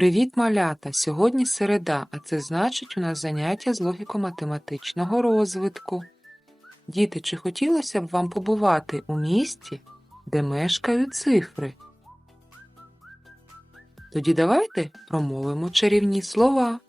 Привіт, малята! Сьогодні середа, а це значить у нас заняття з логіко-математичного розвитку. Діти, чи хотілося б вам побувати у місті, де мешкають цифри? Тоді давайте промовимо чарівні слова.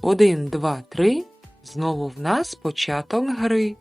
Один, два, три. Знову в нас початок гри.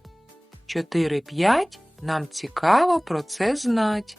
Чотири, п'ять. Нам цікаво про це знать.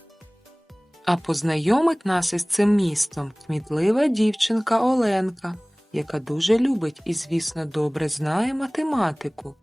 А познайомить нас із цим містом кмітлива дівчинка Оленка, яка дуже любить і, звісно, добре знає математику.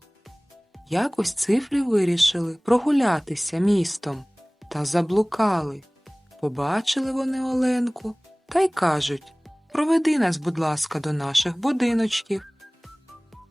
Якось цифри вирішили прогулятися містом та заблукали. Побачили вони Оленку та й кажуть Проведи нас, будь ласка, до наших будиночків.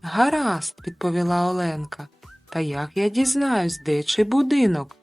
Гаразд, відповіла Оленка. Та як я дізнаюсь, де чий будинок?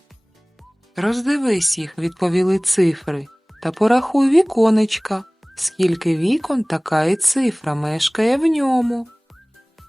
Роздивись їх, відповіли цифри, та порахуй віконечка, скільки вікон така і цифра мешкає в ньому.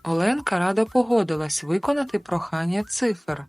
Оленка радо погодилась виконати прохання цифр.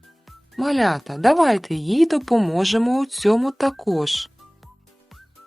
Малята, давайте їй допоможемо у цьому також.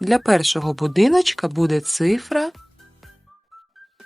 Для першого будиночка буде цифра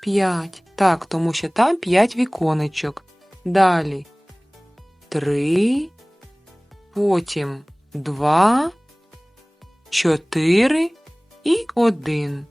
5. Так, тому що там 5 віконечок. Далі 3, потім два, чотири і один.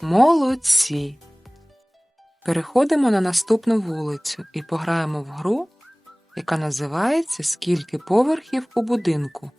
Молодці. Переходимо на наступну вулицю і пограємо в гру, яка називається Скільки поверхів у будинку.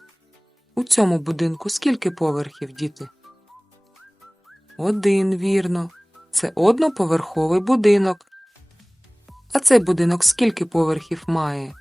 У цьому будинку скільки поверхів, діти? Один, вірно. Це одноповерховий будинок. А цей будинок скільки поверхів має?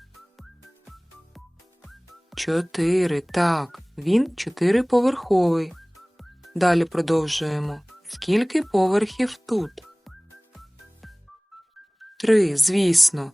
Чотири. Так, він чотириповерховий. Далі продовжуємо. Скільки поверхів тут? Три, звісно.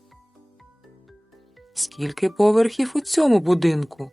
Скільки поверхів у цьому будинку?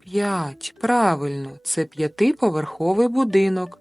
П'ять. Правильно, це п'ятиповерховий будинок.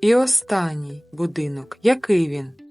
І останній будинок. Який він?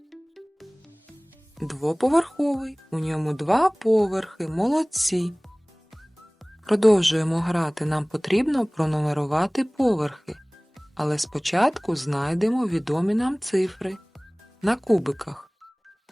Двоповерховий. У ньому два поверхи. Молодці. Продовжуємо грати. Нам потрібно пронумерувати поверхи. Але спочатку знайдемо відомі нам цифри на кубиках.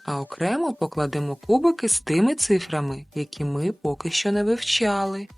А окремо покладемо кубики з тими цифрами, які ми поки що не вивчали.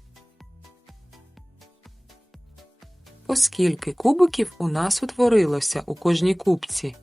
Оскільки кубиків у нас утворилося у кожній кубці?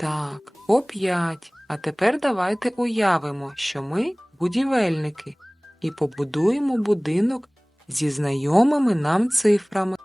Так, по 5. А тепер давайте уявимо, що ми будівельники і побудуємо будинок зі знайомими нам цифрами.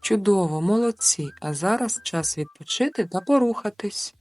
Чудово, молодці! А зараз час відпочити та порухатись.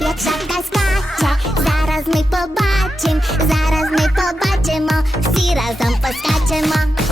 Як шапка скаче, зараз ми побачим, зараз ми побачимо, всі разом поскачемо.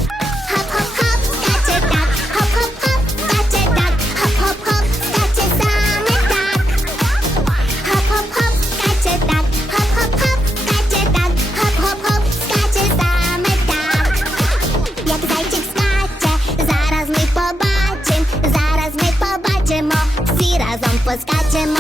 Всі разом поскачемо.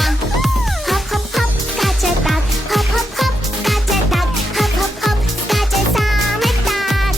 Хоп-хоп-хоп, скаче так, хоп-хоп-хоп, скаче так, хоп-хоп-хоп, скаче саме так.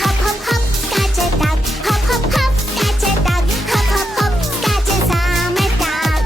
Хоп-хоп-хоп, скаче так, хоп-хоп-хоп, скаче так, хоп-хоп-хоп, скаче саме так.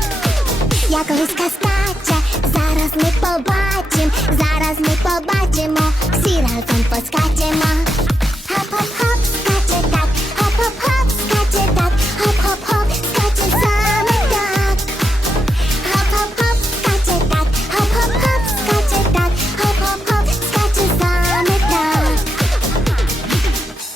Як лиска скаче, зараз ми побачим, зараз ми побачимо, всі разом поскачемо. Хоп-хоп-хоп,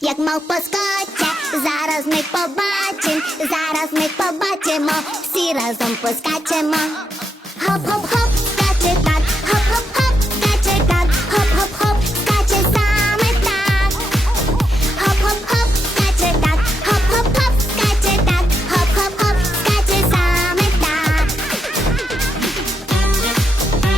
Як мав поскоче, зараз ми побачим, зараз ми побачимо, всі разом поскачемо. Хоп-хоп-хоп,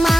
нема.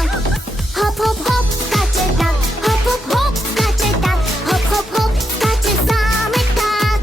Хоп-хоп-хоп, скаче так, хоп-хоп-хоп, скаче так, хоп-хоп-хоп, скаче саме так.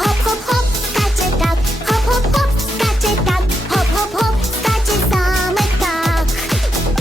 Хоп-хоп-хоп, скаче так, хоп-хоп-хоп, скаче так, хоп-хоп-хоп, скаче саме так.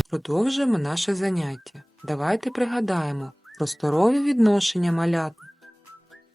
Продовжуємо наше заняття. Давайте пригадаємо просторові відношення малят.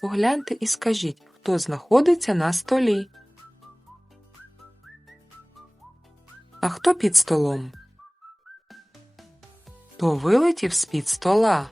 Погляньте і скажіть, хто знаходиться на столі. А хто під столом? Хто вилетів з-під стола?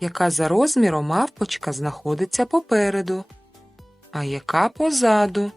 Яка за розміром мавпочка знаходиться попереду? А яка позаду?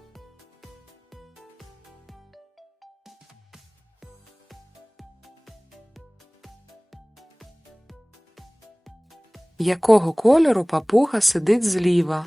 Якого кольору папуга сидить зліва,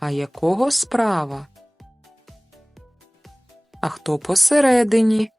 а якого справа? А хто посередині?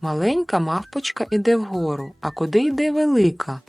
Маленька мавпочка іде вгору, а куди йде велика?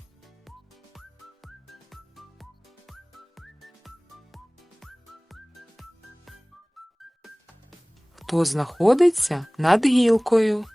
Хто знаходиться над гілкою?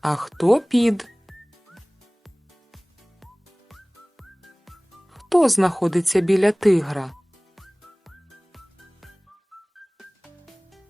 А хто під? Хто знаходиться біля тигра?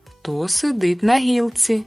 Хто сидить на гілці?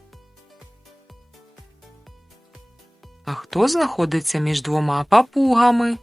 А хто знаходиться між двома папугами?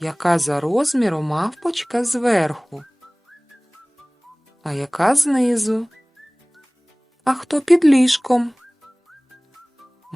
Яка за розміром мавпочка зверху? А яка знизу? А хто під ліжком?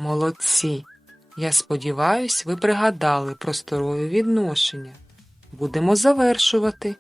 Молодці! Я сподіваюсь, ви пригадали просторові відношення. Будемо завершувати.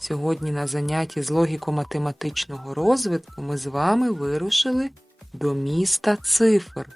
Сьогодні на занятті з логіко-математичного розвитку ми з вами вирушили до міста цифр.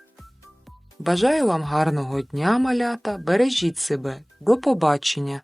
Бажаю вам гарного дня, малята! Бережіть себе! До побачення!